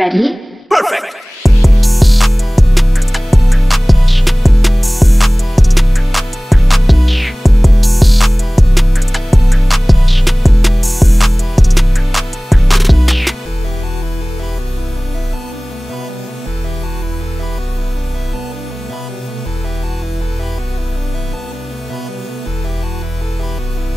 Ready? Perfect.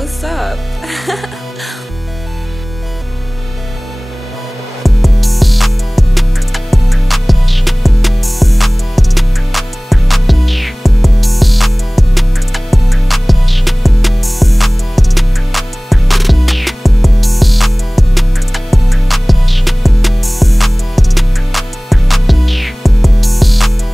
What's up?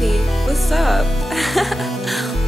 Davey, what's up?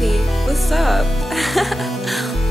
Davey, what's up?